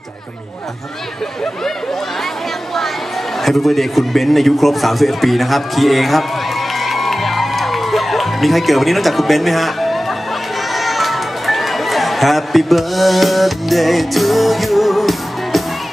วใจก็มีนะครับให้เพื่อนเดย์คุณเบนซ์อายุครบ 31 ปีนะครับคีเอครับ มีใครเกิดวันนี้นอกจากคุณเบนซ์ไหมฮะ Happy birthday to you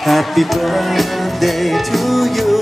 Happy birthday to you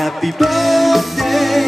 Happy birthday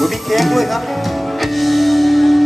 วันมีเค้กด้วยครับ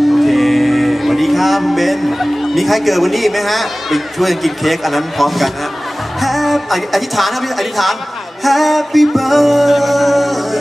โอเควัสดีครับเบน มีใครเกิดวันนี้ไหมฮะ ไปช่วยกันกินเค้กอันนั้นพร้อมกันฮะ Happy อธิษฐานครับพี่อธิษฐาน Happy birthday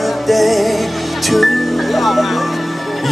to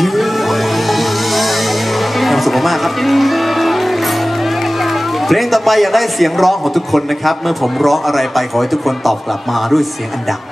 you ความสุขมากครับเพลงต่อไปอยากได้เสียงร้องของทุกคนนะครับ เมื่อผมร้องอะไรไปขอให้ทุกคนตอบกลับมาด้วยเสียงอันดัง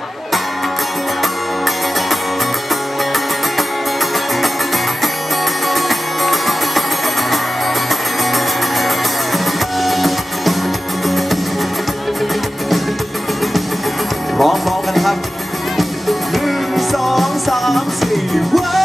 ามสี่ว้า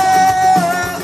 ว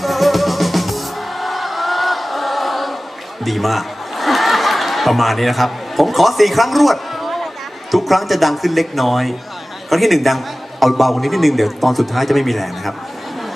ดีมาก ประมาณนี้นะครับ ผมขอสี่ครั้งรวด ทุกครั้งจะดังขึ้นเล็กน้อย ครั้งที่หนึ่งดังเอาเบากว่านี้นิดนึงเดี๋ยวตอนสุดท้ายจะไม่มีแรงนะครับ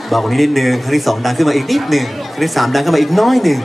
เบากว่านี้นิดนึงครั้งที่สองดังขึ้นมาอีกนิดหนึ่งครั้งที่สามดังขึ้นมาอีกน้อยหนึ่ง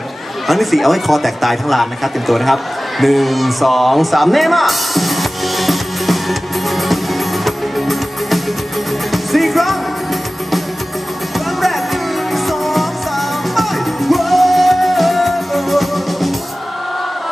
ครั้งที่สี่เอาให้คอแตกตายทั้งลานนะครับเต็มตัวนะครับหนึ่งสองสามเน่มา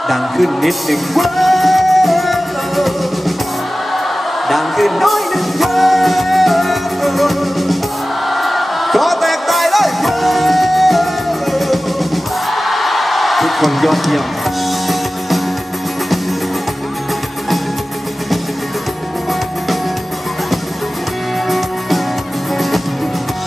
ดังขึ้นนิดหนึ่งว้าวดังขึ้นน้อยหนึ่งว้าวขอแตกตายเลยว้าวทุกคนยอดเยี่ยม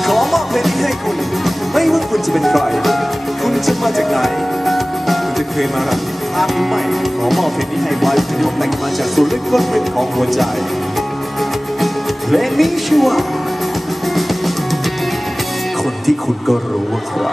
ขอมอบเพลงนี้ให้คุณ ไม่ว่าคุณจะเป็นใคร คุณจะมาจากไหนคุณจะ เคยมารักทางหรือไม่ ขอมอบเพลงนี้ให้ไว้เพลงนี้ผมแต่งมาจากส่วนลึกก้นลึกของหัวใจเพลงนี้ชื่อว่า คนที่คุณก็รู้ว่าใคร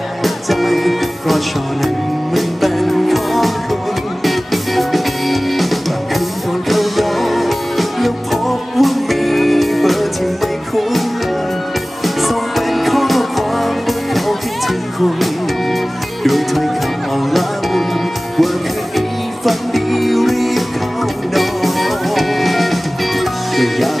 ก็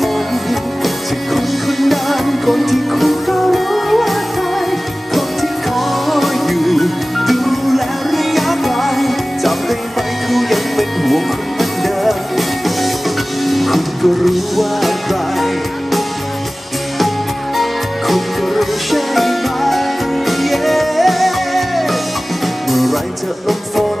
มื่อไรจะลมฝน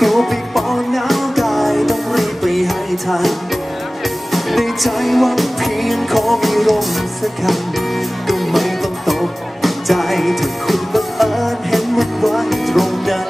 กลัวปีกปอนหนาวกายต้องรีบไปให้ทันในใจหวังเพียงขอมีลมสักคำก็ไม่ต้องตกใจถ้าคุณบังเอิญเห็นมันไว้ตรงนั้น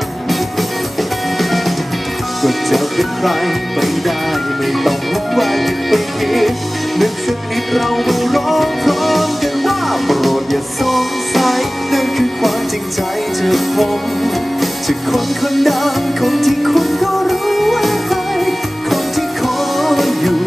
ก็เจะเป็นใครไปได้ไม่ต้องหวายคิดไปคิดนึกสักนิดเรามาร้อร้อม คนคนเดิมคนที่คุณก็รู้ว่าใครคนที่คอยอยู่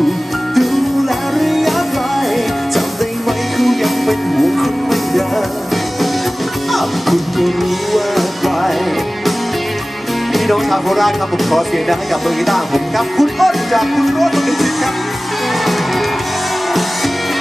ดูแลระยะไกลจำได้ไหมเขายังเป็นห่วงคุณเมืนเดิมคุณก็รู้ว่าใครพี่น้องาโคราชครับผมขอเสียดังให้กับเบอร์กาผมครับคุณอ้จากคุณรถดุสิตครับ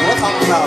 หัวองเรา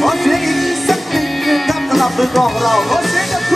ขอเสียงสักหนึ่งนะครับสำหรับมือองเราขอเสียงกับคุณ